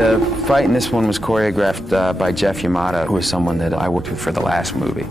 The fight in this one was choreographed uh, by Jeff Imada, who is someone that I worked with for the last movie.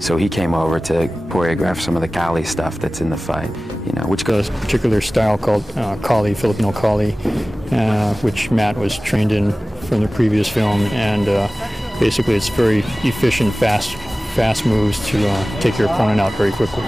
So he came over to choreograph some of the Kali stuff that's in the fight, you know, which goes a particular style called uh, Kali, Filipino Kali, uh, which Matt was trained in from the previous film, and uh, basically it's very efficient, fast, fast moves to uh, take your opponent out very quickly.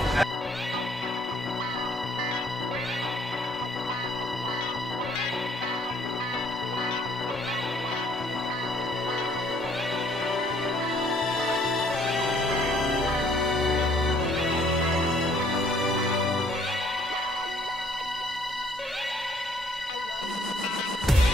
Yeah.